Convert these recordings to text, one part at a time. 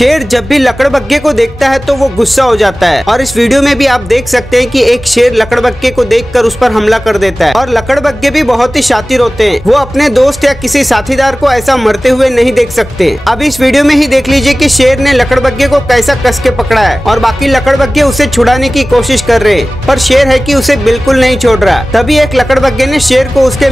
शेर जब भी लकड़बग्गे को देखता है तो वो गुस्सा हो जाता है। और इस वीडियो में भी आप देख सकते हैं कि एक शेर लकड़बग्गे को देखकर उस पर हमला कर देता है। और लकड़बग्गे भी बहुत ही शातिर होते हैं। वो अपने दोस्त या किसी साथीदार को ऐसा मरते हुए नहीं देख सकते। अब इस वीडियो में ही देख लीजिए कि शेर ने लकड़बग्गे को कैसा कस के पकड़ा है। और बाकी लकड़बग्गे उसे छुड़ाने की कोशिश कर रहे हैं। पर शेर है कि उसे बिल्कुल नहीं छोड़ रहा। तभी एक लकड़बग्गे ने शेर को उसके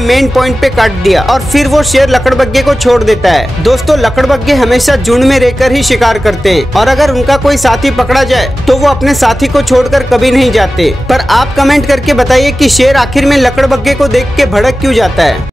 मेन पॉइंट पे काट दिया। और फिर वो शेर लकड़बग्गे को छोड़ देता है। दोस्तों, लकड़बग्गे हमेशा झुंड में रहकर ही शिकार करते हैं और अगर उनका कोई साथी पकड़ा जाए तो वो अपने साथी को छोड़कर कभी नहीं जाते। पर आप कमेंट करके बताइए कि शेर आखिर में लकड़बग्गे को देख के भड़क क्यों जाता है।